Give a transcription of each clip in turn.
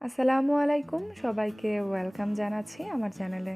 আসসালামু আলাইকুম। সবাইকে ওয়েলকাম জানাচ্ছি আমার চ্যানেলে।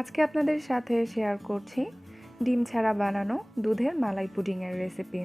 আজকে আপনাদের সাথে শেয়ার করছি ডিম ছাড়া বানানো দুধের মালাই পুডিংয়ের রেসিপি।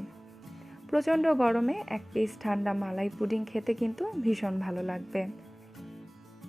প্রচণ্ড গরমে এক পিস ঠান্ডা মালাই পুডিং খেতে কিন্তু ভীষণ ভালো লাগবে।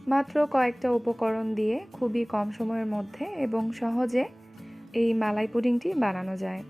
মাত্র কয়েকটা উপকরণ দিয়ে খুবই কম সময়ের মধ্যে এবং সহজে এই মালাই পুডিংটি বানানো যায়।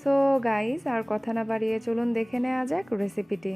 সো গাইজ আর কথা না বাড়িয়ে চলুন দেখে নেওয়া যাক রেসিপিটি।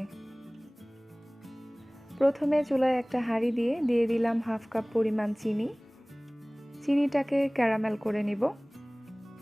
প্রথমে চুলায় একটা হাঁড়ি দিয়ে দিয়ে দিলাম হাফ কাপ পরিমাণ চিনি। চিনিটাকে ক্যারামেল করে নিব।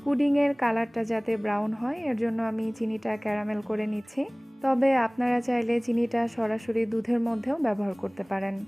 পুডিংয়ের কালারটা যাতে ব্রাউন হয়, এর জন্য আমি চিনিটা ক্যারামেল করে নিচ্ছি। তবে আপনারা চাইলে চিনিটা সরাসরি দুধের মধ্যেও ব্যবহার করতে পারেন।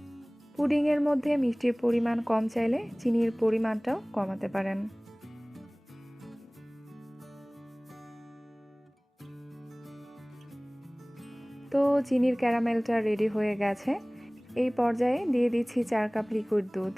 পুডিংয়ের মধ্যে মিষ্টির পরিমাণ কম চাইলে চিনির পরিমাণটাও কমাতে পারেন। তো চিনির ক্যারামেলটা রেডি হয়ে গেছে। এই পর্যায়ে দিয়ে দিচ্ছি চার কাপ লিকুইড দুধ।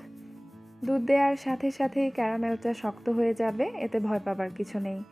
দুধ দেওয়ার সাথে সাথেই ক্যারামেলটা শক্ত হয়ে যাবে, এতে ভয় পাবার কিছু নেই।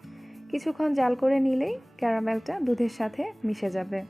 কিছুক্ষণ জাল করে নিলেই ক্যারামেলটা দুধের সাথে মিশে যাবে।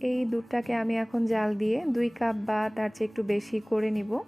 এই দুধটাকে আমি এখন জাল দিয়ে দুই কাপ বা তার চেয়ে একটু বেশি করে নিব।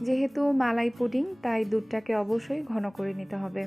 যেহেতু মালাই পুডিং, তাই দুধটাকে অবশ্যই ঘন করে নিতে হবে।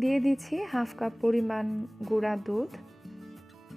দিয়ে দিচ্ছি হাফ কাপ পরিমাণ গুঁড়া দুধ।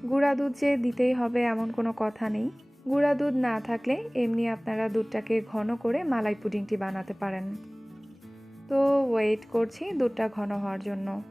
গুঁড়া দুধ যে দিতেই হবে এমন কোনো কথা নেই। গুঁড়া দুধ না থাকলে এমনি আপনারা দুধটাকে ঘন করে মালাই পুডিংটি বানাতে পারেন। তো ওয়েট করছি দুধটা ঘন হওয়ার জন্য।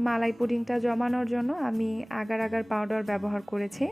মালাই পুডিংটা জমানোর জন্য আমি আগার আগার পাউডার ব্যবহার করেছি।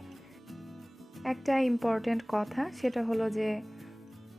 একটা ইম্পর্ট্যান্ট কথা সেটা হলো যে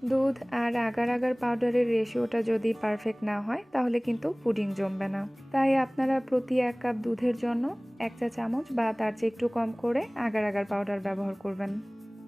দুধ আর আগার আগার পাউডারের রেশিওটা যদি পারফেক্ট না হয়, তাহলে কিন্তু পুডিং জমবে না। তাই আপনারা প্রতি এক কাপ দুধের জন্য এক চা চামচ বা তার চেয়ে একটু কম করে আগার আগার পাউডার ব্যবহার করবেন।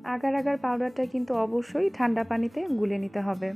আগার আগার পাউডারটা কিন্তু অবশ্যই ঠান্ডা পানিতে গুলে নিতে হবে।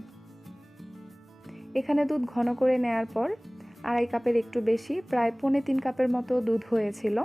এখানে দুধ ঘন করে নেয়ার পর আড়াই কাপের একটু বেশি, প্রায় পৌনে তিন কাপের মতো দুধ হয়েছিল।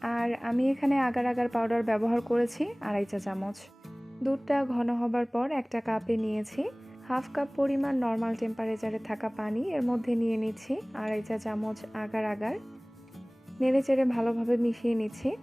আর আমি এখানে আগার আগার পাউডার ব্যবহার করেছি আড়াই চা চামচ। দুধটা ঘন হবার পর একটা কাপে নিয়েছি। হাফ কাপ পরিমাণ নর্মাল টেম্পারেচারে থাকা পানি এর মধ্যে নিয়ে নিচ্ছি, আড়াই চা চামচ আগার আগার। নেড়ে চেড়ে ভালোভাবে মিশিয়ে নিচ্ছি।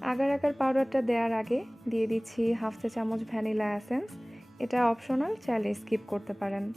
আগার আগার পাউডারটা দেওয়ার আগে দিয়ে দিচ্ছি হাফ চা চামচ ভ্যানিলা অ্যাসেন্স এটা অপশনাল চাইলে স্কিপ করতে পারেন।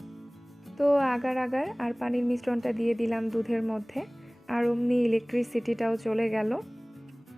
তো আগার আগার আর পানির মিশ্রণটা দিয়ে দিলাম দুধের মধ্যে। আর অমনি ইলেকট্রিসিটিটাও চলে গেল।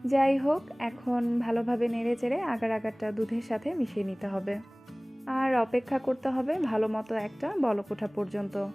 যাই হোক, এখন ভালোভাবে নেড়ে চেড়ে আগার আগারটা দুধের সাথে মিশিয়ে নিতে হবে। আর অপেক্ষা করতে হবে ভালো মতো একটা বলক ওঠা পর্যন্ত।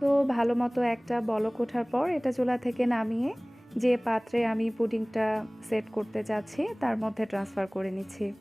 তো ভালো মতো একটা বলক ওঠার পর এটা চুলা থেকে নামিয়ে যে পাত্রে আমি পুডিংটা সেট করতে যাচ্ছি, তার মধ্যে ট্রান্সফার করে নিচ্ছি।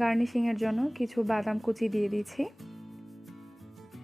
গার্নিশিংয়ের জন্য কিছু বাদাম কুচি দিয়ে দিচ্ছি।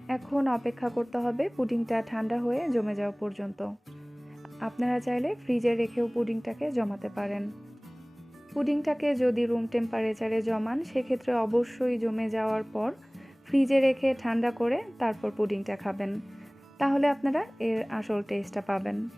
এখন অপেক্ষা করতে হবে পুডিংটা ঠান্ডা হয়ে জমে যাওয়া পর্যন্ত। আপনারা চাইলে ফ্রিজে রেখেও পুডিংটাকে জমাতে পারেন। পুডিংটাকে যদি রুম টেম্পারেচারে জমান, সেক্ষেত্রে অবশ্যই জমে যাওয়ার পর ফ্রিজে রেখে ঠান্ডা করে তারপর পুডিংটা খাবেন। তাহলে আপনারা এর আসল টেস্টটা পাবেন।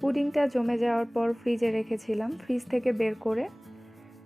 পুডিংটা জমে যাওয়ার পর ফ্রিজে রেখেছিলাম। ফ্রিজ থেকে বের করে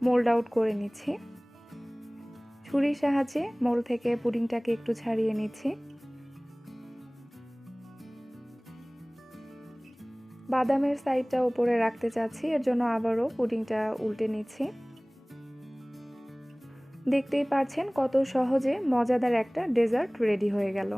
মোল্ড আউট করে নিচ্ছি। ছুরির সাহায্যে মোল থেকে পুডিংটাকে একটু ছাড়িয়ে নিচ্ছি। বাদামের সাইডটা উপরে রাখতে চাচ্ছি, এর জন্য আবারও পুডিংটা উল্টে নিচ্ছি। দেখতেই পাচ্ছেন কত সহজে মজাদার একটা ডেজার্ট রেডি হয়ে গেল।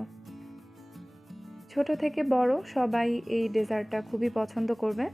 ছোট থেকে বড় সবাই এই ডেজার্টটা খুবই পছন্দ করবে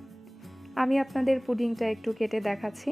আমি আপনাদের পুডিংটা একটু কেটে দেখাচ্ছি।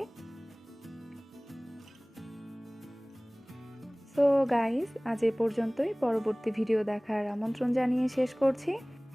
সো গাইস আজ এ পর্যন্তই। পরবর্তী ভিডিও দেখার আমন্ত্রণ জানিয়ে শেষ করছি।